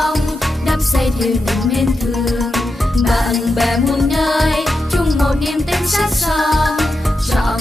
trong đắm say theo tình miên thương. Bạn bè muôn nơi, chung một niềm tin sắt son. Chọn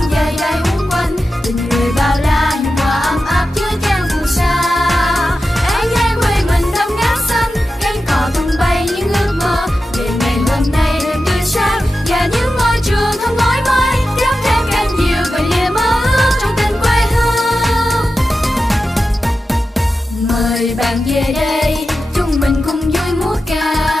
bạn về đây. Chúng mình cùng vui múa ca.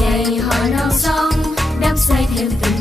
Ngày hội non sông đắp say thêm tình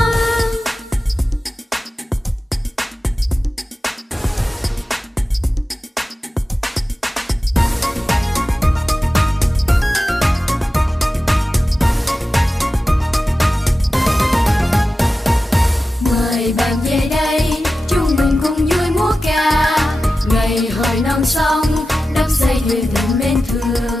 người hỏi non xong đắp xây thuyền tình bên thường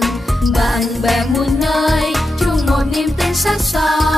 bạn bè muôn nơi, chung một niềm tin sắt son.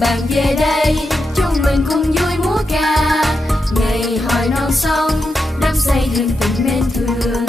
bạn về đây. Chúng mình cùng vui múa ca. Ngày hỏi non sông đắp xây thêm tình mến thương.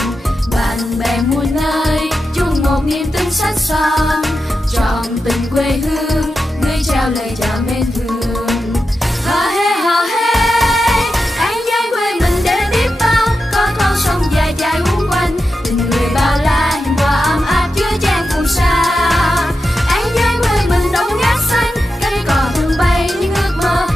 Bạn bè muôn nơi, chung một niềm tin sắt son.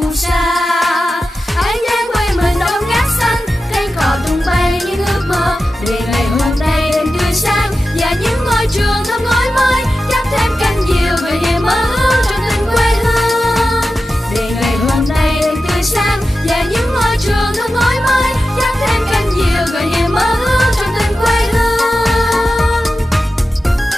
福山。